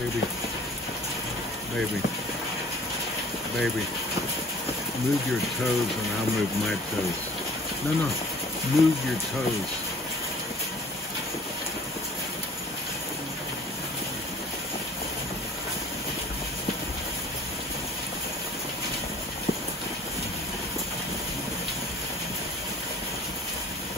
Baby. Baby. Baby. Move your toes and I'll move my toes. No, no. Move your toes.